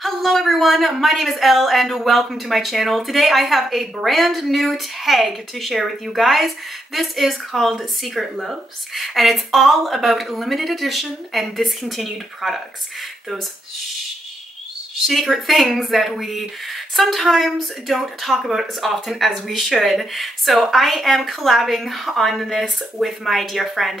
Hello everyone, my name is Elle and welcome to my channel. Today I have a brand new tag to share with you guys. This is called Secret Loves and it's all about limited edition and discontinued products. Those secret things that we sometimes don't talk about as often as we should. So I am collabing on this with my dear friend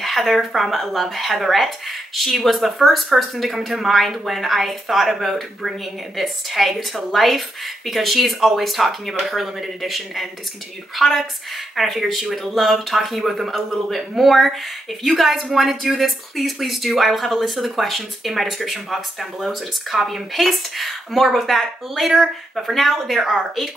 Heather from Love Heatherette. She was the first person to come to mind when I thought about bringing this tag to life because she's always talking about her limited edition and discontinued products and I figured she would love talking about them a little bit more. If you guys want to do this, please, please do. I will have a list of the questions in my description box down below, so just copy and paste. More about that later, but for now, there are eight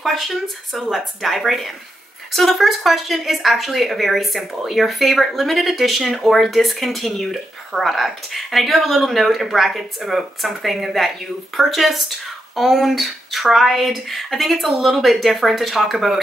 questions, so let's dive right in. So the first question is actually a very simple. Your favorite limited edition or discontinued product. And I do have a little note in brackets about something that you've purchased, owned, tried. I think it's a little bit different to talk about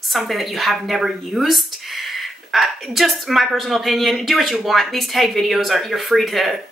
something that you have never used. Uh, just my personal opinion, do what you want. These tag videos are, you're free to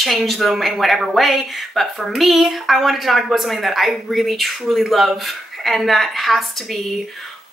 change them in whatever way. But for me, I wanted to talk about something that I really truly love and that has to be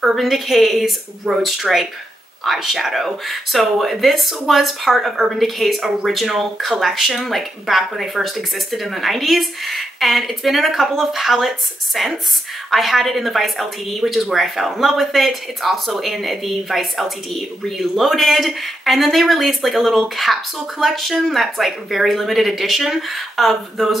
Urban Decay's Road Stripe eyeshadow. So this was part of Urban Decay's original collection, like back when they first existed in the 90s. And it's been in a couple of palettes since. I had it in the Vice LTD, which is where I fell in love with it. It's also in the Vice LTD Reloaded. And then they released like a little capsule collection that's like very limited edition of those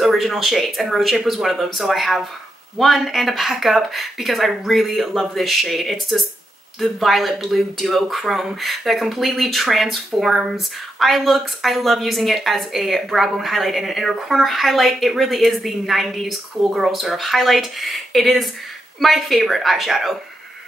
original shades. And Road Stripe was one of them. So I have one and a backup because I really love this shade. It's just the violet blue duochrome that completely transforms eye looks. I love using it as a brow bone highlight and an inner corner highlight. It really is the 90s cool girl sort of highlight. It is my favorite eyeshadow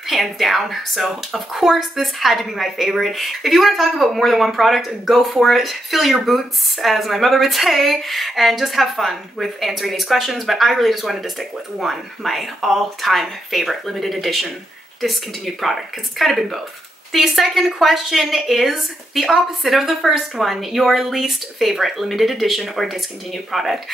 hands down. So of course this had to be my favorite. If you want to talk about more than one product, go for it. Fill your boots, as my mother would say, and just have fun with answering these questions. But I really just wanted to stick with one, my all-time favorite limited edition discontinued product because it's kind of been both. The second question is the opposite of the first one, your least favorite limited edition or discontinued product.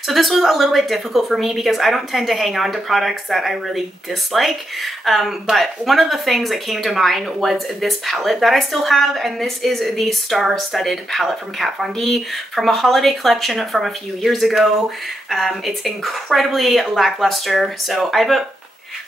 So this was a little bit difficult for me because I don't tend to hang on to products that I really dislike. Um, but one of the things that came to mind was this palette that I still have, and this is the Star Studded palette from Kat Von D from a holiday collection from a few years ago. Um, it's incredibly lackluster, so I have a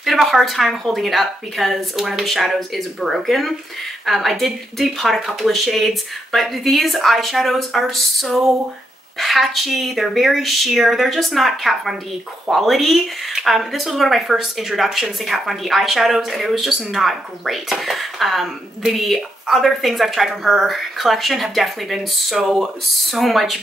bit of a hard time holding it up because one of the shadows is broken. Um, I did depot a couple of shades, but these eyeshadows are so patchy, they're very sheer, they're just not Kat Von D quality. Um, this was one of my first introductions to Kat Von D eyeshadows and it was just not great. Um, the other things I've tried from her collection have definitely been so, so much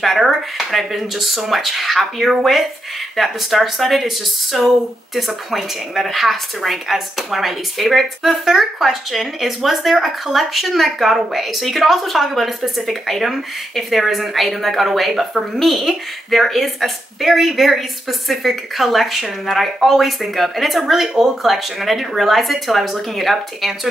better and I've been just so much happier with that the Star Studded is just so disappointing that it has to rank as one of my least favorites. The third question is, was there a collection that got away? So you could also talk about a specific item if there is an item that got away, but for me, there is a very, very specific collection that I always think of, and it's a really old collection, and I didn't realize it till I was looking it up to answer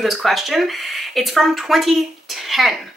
this question. It's from 2010.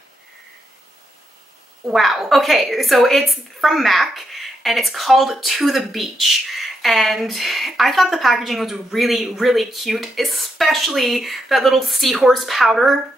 Wow. Okay, so it's from MAC and it's called To the Beach. And I thought the packaging was really, really cute, especially that little seahorse powder.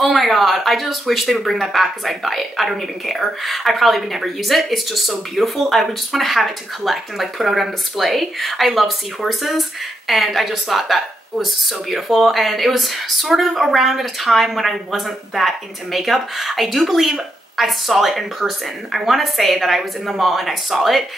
Oh my god, I just wish they would bring that back because I'd buy it. I don't even care. I probably would never use it. It's just so beautiful. I would just want to have it to collect and like put out on display. I love seahorses and I just thought that was so beautiful and it was sort of around at a time when I wasn't that into makeup. I do believe I saw it in person. I want to say that I was in the mall and I saw it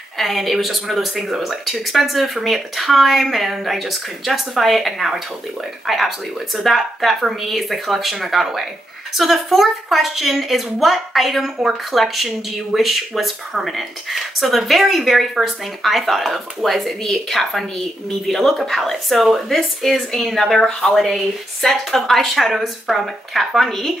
and it was just one of those things that was like too expensive for me at the time and I just couldn't justify it and now I totally would. I absolutely would. So that, that for me is the collection that got away. So the fourth question is what item or collection do you wish was permanent? So the very, very first thing I thought of was the Kat Von D Mi Vida Loca palette. So this is another holiday set of eyeshadows from Kat Von D.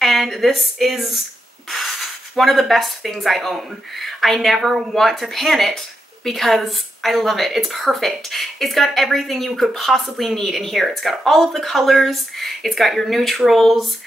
And this is one of the best things I own. I never want to pan it because I love it. It's perfect. It's got everything you could possibly need in here. It's got all of the colors. It's got your neutrals.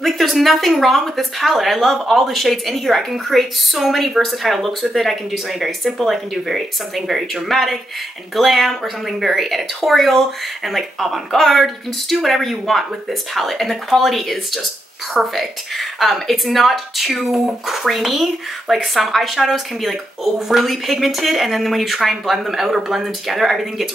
like there's nothing wrong with this palette. I love all the shades in here. I can create so many versatile looks with it. I can do something very simple. I can do very something very dramatic and glam or something very editorial and like avant-garde. You can just do whatever you want with this palette and the quality is just perfect. Um, it's not too creamy. Like some eyeshadows can be like overly pigmented and then when you try and blend them out or blend them together, everything gets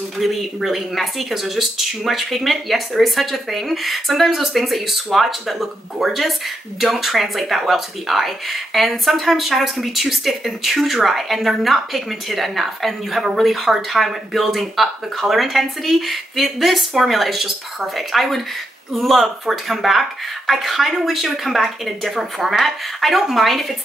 really, really messy because there's just too much pigment. Yes, there is such a thing. Sometimes those things that you swatch that look gorgeous don't translate that well to the eye. And sometimes shadows can be too stiff and too dry and they're not pigmented enough and you have a really hard time building up the color intensity. This formula is just perfect. I would love for it to come back. I kind of wish it would come back in a different format. I don't mind if it's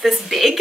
this big.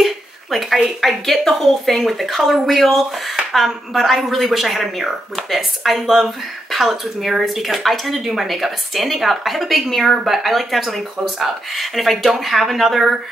Like I, I get the whole thing with the color wheel, um, but I really wish I had a mirror with this. I love palettes with mirrors because I tend to do my makeup standing up. I have a big mirror, but I like to have something close up. And if I don't have another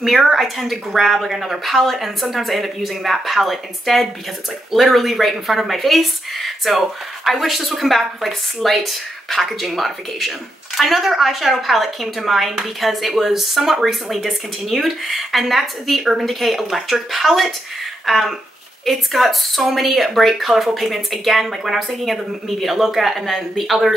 mirror, I tend to grab like another palette and sometimes I end up using that palette instead because it's like literally right in front of my face. So I wish this would come back with like slight packaging modification. Another eyeshadow palette came to mind because it was somewhat recently discontinued, and that's the Urban Decay Electric palette. Um, it's got so many bright, colorful pigments. Again, like when I was thinking of the Mi Vida Loca, and then the other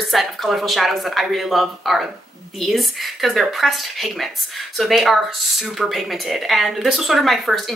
set of colorful shadows that I really love are these because they're pressed pigments. So they are super pigmented. And this was sort of my first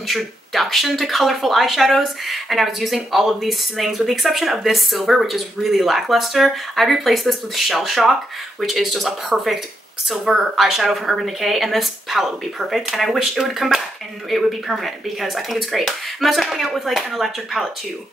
introduction to colorful eyeshadows. And I was using all of these things with the exception of this silver, which is really lackluster. I replaced this with Shell Shock, which is just a perfect silver eyeshadow from Urban Decay and this palette would be perfect and I wish it would come back and it would be permanent because I think it's great. Unless they're coming out with like an electric palette too.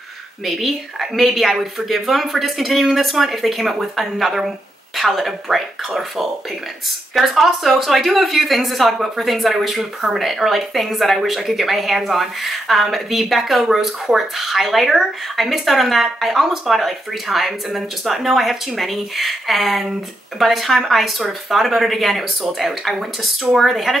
Maybe. Maybe I would forgive them for discontinuing this one if they came out with another palette of bright, colorful pigments. There's also, so I do have a few things to talk about for things that I wish were permanent or like things that I wish I could get my hands on. Um, the Becca Rose Quartz highlighter. I missed out on that. I almost bought it like three times and then just thought, no, I have too many. And by the time I sort of thought about it again, it was sold out. I went to store, they had a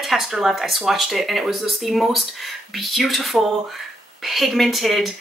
tester left, I swatched it and it was just the most beautiful pigmented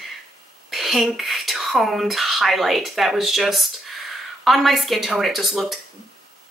pink toned highlight that was just on my skin tone, it just looked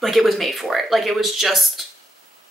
like it was made for it. Like it was just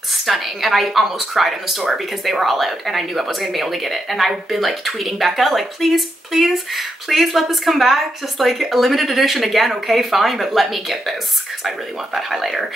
stunning. And I almost cried in the store because they were all out and I knew I wasn't gonna be able to get it. And I've been like tweeting Becca like please please please let this come back. Just like a limited edition again okay fine but let me get this because I really want that highlighter.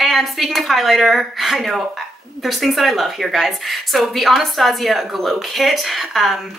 And speaking of highlighter I know there's things that I love here guys. So the Anastasia glow kit um,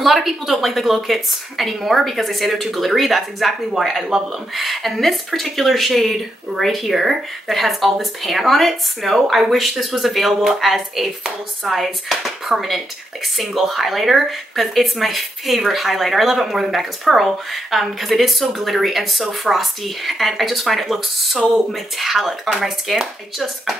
a lot of people don't like the glow kits anymore because they say they're too glittery. That's exactly why I love them. And this particular shade right here that has all this pan on it, Snow, I wish this was available as a full-size permanent like single highlighter because it's my favorite highlighter. I love it more than Becca's Pearl um, because it is so glittery and so frosty and I just find it looks so metallic on my skin. I just, I'm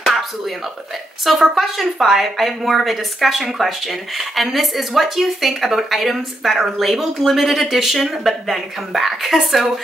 absolutely in love with it. So for question five, I have more of a discussion question and this is what do you think about items that are labeled limited edition but then come back? So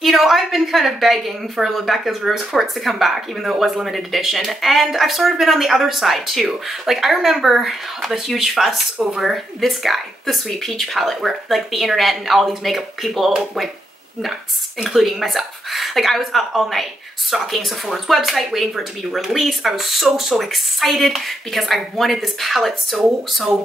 you know, I've been kind of begging for Becca's Rose Quartz to come back, even though it was limited edition, and I've sort of been on the other side too. Like, I remember the huge fuss over this guy, the Sweet Peach palette, where like the internet and all these makeup people went nuts, including myself. Like I was up all night stalking Sephora's website, waiting for it to be released. I was so, so excited because I wanted this palette so, so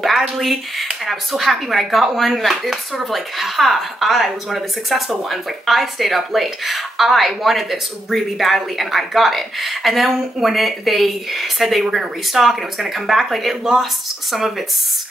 badly. And I was so happy when I got one. And it was sort of like, haha, I was one of the successful ones. Like I stayed up late. I wanted this really badly and I got it. And then when it, they said they were gonna restock and it was gonna come back, like it lost some of its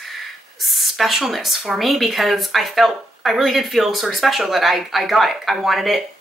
specialness for me because I felt I really did feel sort of special that I, I got it. I wanted it.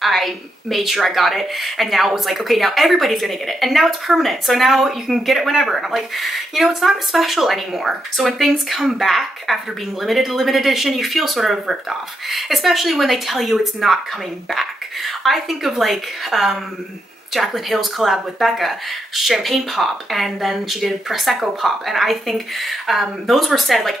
I made sure I got it. And now it was like, okay, now everybody's gonna get it. And now it's permanent. So now you can get it whenever. And I'm like, you know, it's not special anymore. So when things come back after being limited to limited edition, you feel sort of ripped off. Especially when they tell you it's not coming back. I think of like, um, Jaclyn Hill's collab with Becca, Champagne Pop, and then she did Prosecco Pop. And I think um, those were said like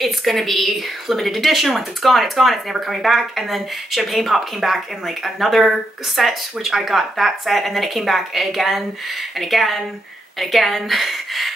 it's gonna be limited edition. Once it's gone, it's gone, it's never coming back. And then Champagne Pop came back in like another set, which I got that set, and then it came back again and again and again.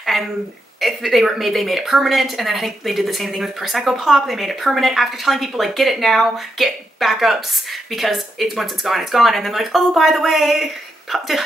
And they were made they made it permanent and then I think they did the same thing with Prosecco Pop they made it permanent after telling people like get it now get backups because it's once it's gone it's gone and then like oh by the way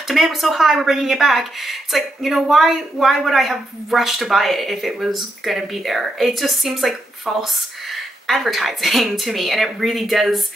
demand was so high, we're bringing it back. It's like, you know, why, why would I have rushed to buy it if it was gonna be there? It just seems like false advertising to me and it really does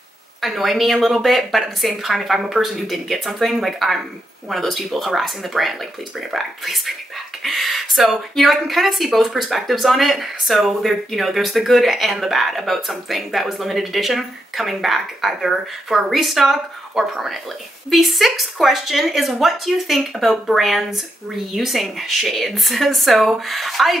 annoy me a little bit, but at the same time, if I'm a person who didn't get something, like I'm one of those people harassing the brand, like please bring it back, please bring it back. So, you know, I can kind of see both perspectives on it. So there, you know, there's the good and the bad about something that was limited edition coming back either for a restock or permanently. The sixth question is what do you think about brands reusing shades? so I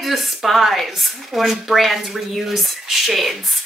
despise when brands reuse shades.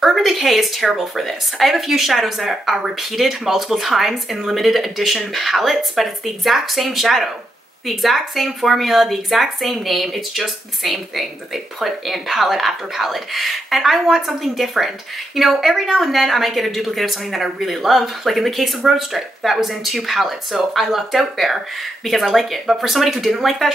Urban Decay is terrible for this. I have a few shadows that are repeated multiple times in limited edition palettes, but it's the exact same shadow. The exact same formula, the exact same name, it's just the same thing that they put in palette after palette. And I want something different. You know, every now and then I might get a duplicate of something that I really love, like in the case of Road Stripe, that was in two palettes, so I lucked out there because I like it. But for somebody who didn't like that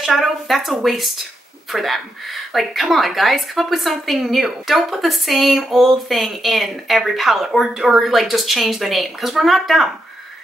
shadow, that's a waste for them. Like, come on guys, come up with something new. Don't put the same old thing in every palette or, or like just change the name because we're not dumb.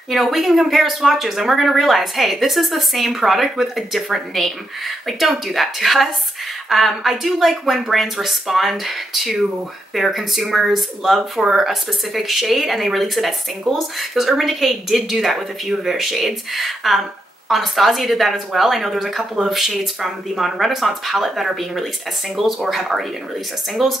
You know, we can compare swatches and we're gonna realize, hey, this is the same product with a different name. Like, don't do that to us. Um, I do like when brands respond to their consumers' love for a specific shade and they release it as singles, because Urban Decay did do that with a few of their shades. Um, Anastasia did that as well. I know there's a couple of shades from the Modern Renaissance palette that are being released as singles or have already been released as singles.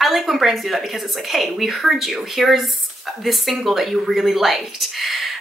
I like when brands do that because it's like, hey, we heard you. Here's this single that you really liked.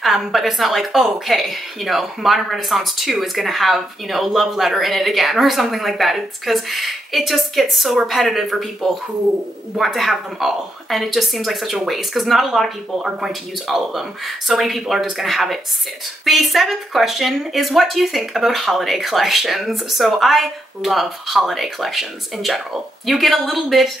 Um, but it's not like, oh, okay, you know, Modern Renaissance 2 is gonna have, you know, love letter in it again or something like that. It's because it just gets so repetitive for people who want to have them all. And it just seems like such a waste because not a lot of people are going to use all of them. So many people are just gonna have it sit. The seventh question is what do you think about holiday collections? So I love holiday collections in general. You get a little bit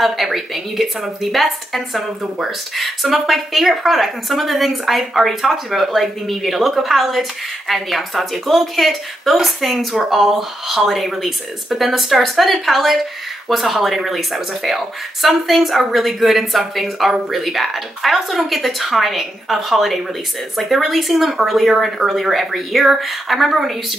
of everything. You get some of the best and some of the worst. Some of my favorite products and some of the things I've already talked about like the Mi Vida Loca palette and the Anastasia Glow Kit, those things were all holiday releases. But then the Star Studded palette was a holiday release that was a fail. Some things are really good and some things are really bad. I also don't get the timing of holiday releases. Like they're releasing them earlier and earlier every year. I remember when it used to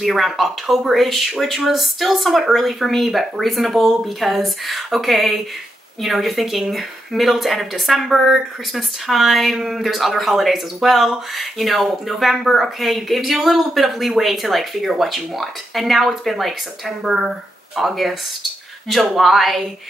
be around October-ish, which was still somewhat early for me, but reasonable because, okay, you know, you're thinking middle to end of December, Christmas time, there's other holidays as well. You know, November, okay, it gives you a little bit of leeway to like figure out what you want. And now it's been like September, August, July.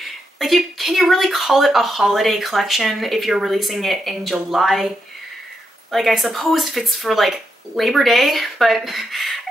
Like you, can you really call it a holiday collection if you're releasing it in July? Like I suppose if it's for like Labor Day, but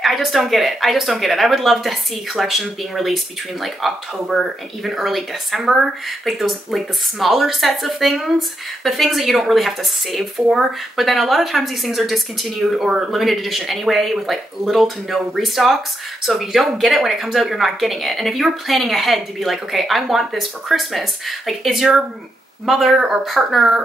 I just don't get it. I just don't get it. I would love to see collections being released between like October and even early December, like those like the smaller sets of things, the things that you don't really have to save for. But then a lot of times these things are discontinued or limited edition anyway with like little to no restocks. So if you don't get it when it comes out, you're not getting it. And if you were planning ahead to be like, okay, I want this for Christmas, like is your mother or partner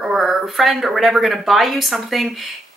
or friend or whatever gonna buy you something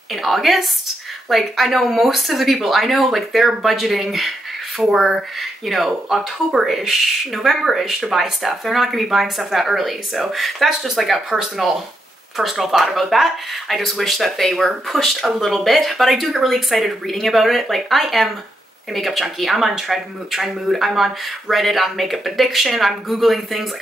in August? Like I know most of the people I know, like they're budgeting for, you know, October-ish, November-ish to buy stuff. They're not gonna be buying stuff that early. So that's just like a personal personal thought about that. I just wish that they were pushed a little bit, but I do get really excited reading about it. Like I am a makeup junkie. I'm on Trend Mood, Trend Mood. I'm on Reddit on Makeup Addiction. I'm Googling things like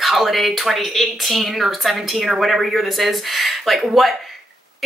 holiday 2018 or 17 or whatever year this is. Like what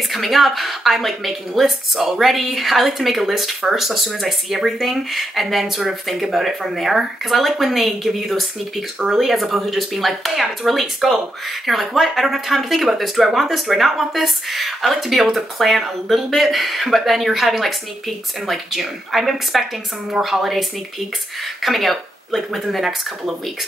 is coming up, I'm like making lists already. I like to make a list first as soon as I see everything and then sort of think about it from there. Cause I like when they give you those sneak peeks early as opposed to just being like, bam, it's released, go. And you're like, what? I don't have time to think about this. Do I want this? Do I not want this? I like to be able to plan a little bit, but then you're having like sneak peeks in like June. I'm expecting some more holiday sneak peeks coming out like within the next couple of weeks,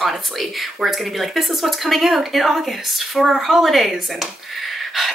honestly, where it's gonna be like, this is what's coming out in August for our holidays. And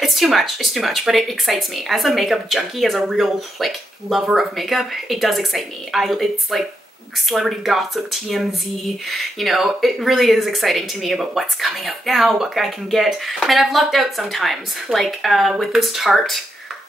it's too much, it's too much, but it excites me. As a makeup junkie, as a real like lover of makeup, it does excite me. I, it's like celebrity gossip, TMZ, you know, it really is exciting to me about what's coming out now, what I can get. And I've lucked out sometimes, like uh, with this Tarte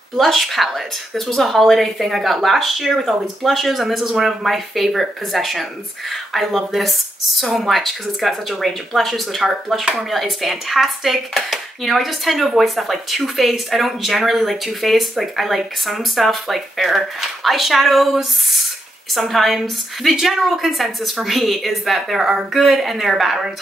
blush palette. This was a holiday thing I got last year with all these blushes and this is one of my favorite possessions. I love this so much because it's got such a range of blushes. The Tarte blush formula is fantastic. You know, I just tend to avoid stuff like Too Faced. I don't generally like Too Faced. Like I like some stuff like their eyeshadows, sometimes. The general consensus for me is that there are good and there are bad it's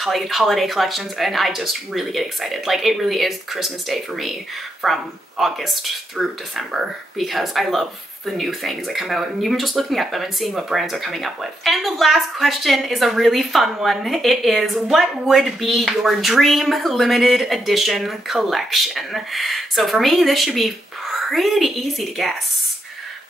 holiday collections and I just really get excited. Like it really is Christmas Day for me from August through December because I love the new things that come out and even just looking at them and seeing what brands are coming up with. And the last question is a really fun one. It is what would be your dream limited edition collection? So for me, this should be pretty easy to guess.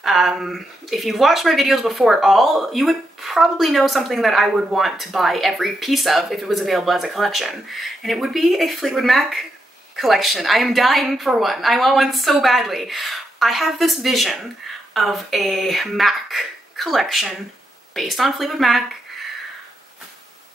Um, if you've watched my videos before at all, you would probably know something that I would want to buy every piece of if it was available as a collection. And it would be a Fleetwood Mac collection. I am dying for one. I want one so badly. I have this vision of a Mac collection based on Fleetwood Mac.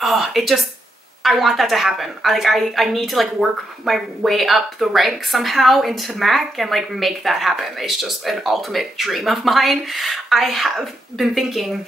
Oh, it just, I want that to happen. I, like I, I need to like work my way up the rank somehow into Mac and like make that happen. It's just an ultimate dream of mine. I have been thinking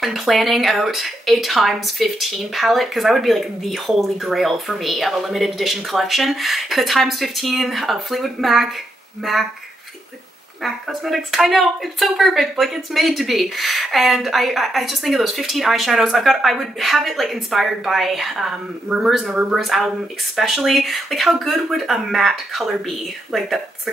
and planning out a times 15 palette because that would be like the holy grail for me of a limited edition collection. The times 15 of Fleetwood Mac, Mac, Fleetwood MAC Cosmetics. I know, it's so perfect, like it's made to be. And I, I just think of those 15 eyeshadows. I've got, I would have it like inspired by um, Rumours and the Rumours album especially. Like how good would a matte color be? Like that's the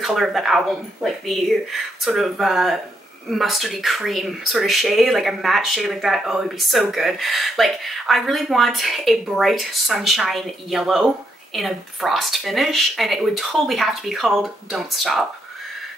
color of that album, like the sort of uh, mustardy cream sort of shade, like a matte shade like that. Oh, it'd be so good. Like I really want a bright sunshine yellow in a frost finish and it would totally have to be called Don't Stop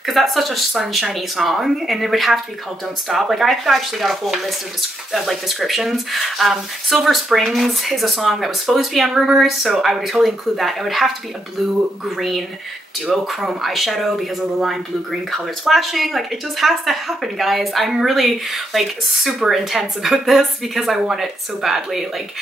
because that's such a sunshiny song and it would have to be called Don't Stop. Like I've actually got a whole list of, of like descriptions. Um, Silver Springs is a song that was supposed to be on Rumours, so I would totally include that. It would have to be a blue-green duochrome eyeshadow because of the line blue-green colors flashing. Like it just has to happen, guys. I'm really like super intense about this because I want it so badly. Like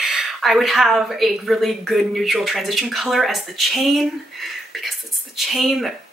I would have a really good neutral transition color as the chain because it's the chain that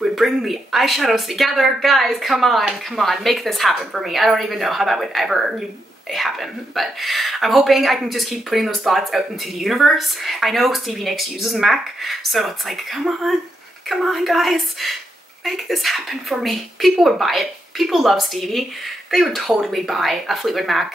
would bring the eyeshadows together. Guys, come on, come on, make this happen for me. I don't even know how that would ever happen, but I'm hoping I can just keep putting those thoughts out into the universe. I know Stevie Nicks uses MAC, so it's like, come on, come on, guys, make this happen for me. People would buy it. People love Stevie. They would totally buy a Fleetwood Mac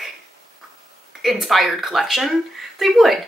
inspired collection. They would.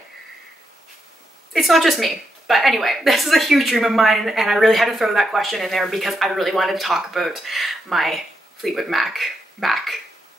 It's not just me. But anyway, this is a huge dream of mine and I really had to throw that question in there because I really wanted to talk about my Fleetwood Mac back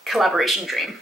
collaboration dream.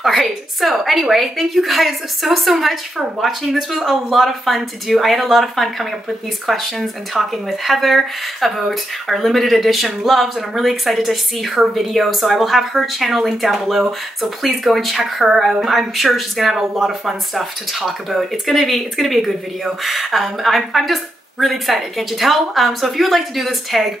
All right, so anyway, thank you guys so, so much for watching. This was a lot of fun to do. I had a lot of fun coming up with these questions and talking with Heather about our limited edition loves, and I'm really excited to see her video. So I will have her channel linked down below, so please go and check her out. I'm sure she's gonna have a lot of fun stuff to talk about. It's gonna be, it's gonna be a good video. Um, I'm, I'm just really excited, can't you tell? Um, so if you would like to do this tag,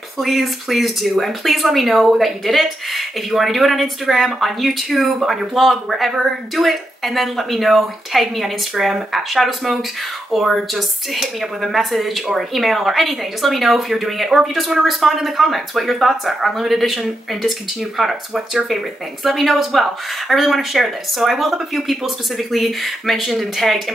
please, please do. And please let me know that you did it. If you want to do it on Instagram, on YouTube, on your blog, wherever, do it and then let me know, tag me on Instagram at Shadowsmoked or just hit me up with a message or an email or anything. Just let me know if you're doing it or if you just want to respond in the comments what your thoughts are on limited edition and discontinued products. What's your favorite things? Let me know as well. I really want to share this. So I will have a few people specifically mentioned and tagged in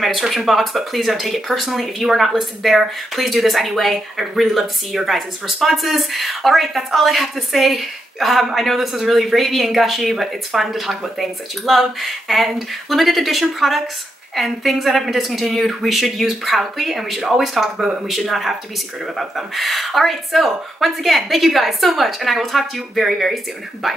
my description box, but please don't take it personally. If you are not listed there, please do this anyway. I'd really love to see your guys' responses. All right, that's all I have to say. Um, I know this is really ravey and gushy, but it's fun to talk about things that you love and limited edition products and things that have been discontinued we should use proudly and we should always talk about and we should not have to be secretive about them. All right, so once again, thank you guys so much and I will talk to you very, very soon. Bye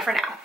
for now.